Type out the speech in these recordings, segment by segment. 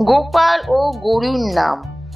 গোপাল ও গরুর নাম।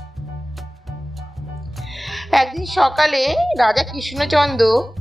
একদিন সকালে রাজা কৃষ্ণচন্দ্র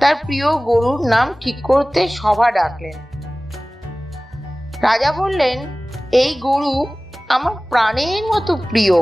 তার প্রিয় গরুর নাম ঠিক করতে সভা ডাকলেন। রাজা বললেন, এই গরু আমার প্রাণের মতো প্রিয়।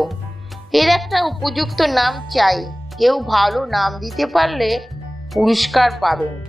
এর একটা উপযুক্ত নাম চাই। কেউ ভালো নাম দিতে পারলে পুরস্কার পাবেন।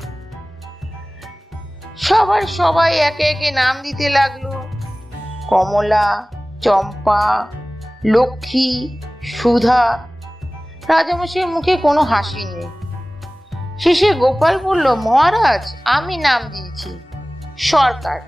সবার সবাই একে একে নাম দিতে লাগল। কমলা চম্পা, লক্ষ্মী, সুধা। রাজামশাইয়ের মুখে কোনো হাসি নেই। শেষে গোপাল বলল, মহারাজ, আমি নাম দিয়েছি, সরকার।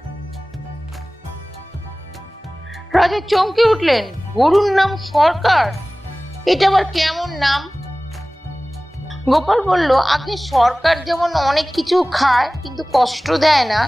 রাজা চমকে উঠলেন, গরুর নাম সরকার? এটা আবার কেমন নাম? গোপাল বলল, আগে সরকার যেমন অনেক কিছু খায়, কিন্তু কষ্ট দেয় না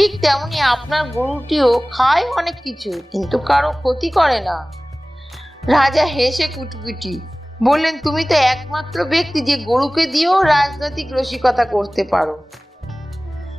ঠিক তেমনি আপনার গরুটিও খায় অনেক কিছু, কিন্তু কারও ক্ষতি করে না। রাজা হেসে কুটকুটি, বললেন, তুমি তো একমাত্র ব্যক্তি যে গরুকে দিয়েও রাজনৈতিক রসিকতা করতে পারো।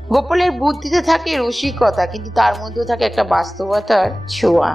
গোপালের বুদ্ধিতে থাকে রসিকতা, কিন্তু তার মধ্যেও থাকে একটা বাস্তবতার ছোঁয়া।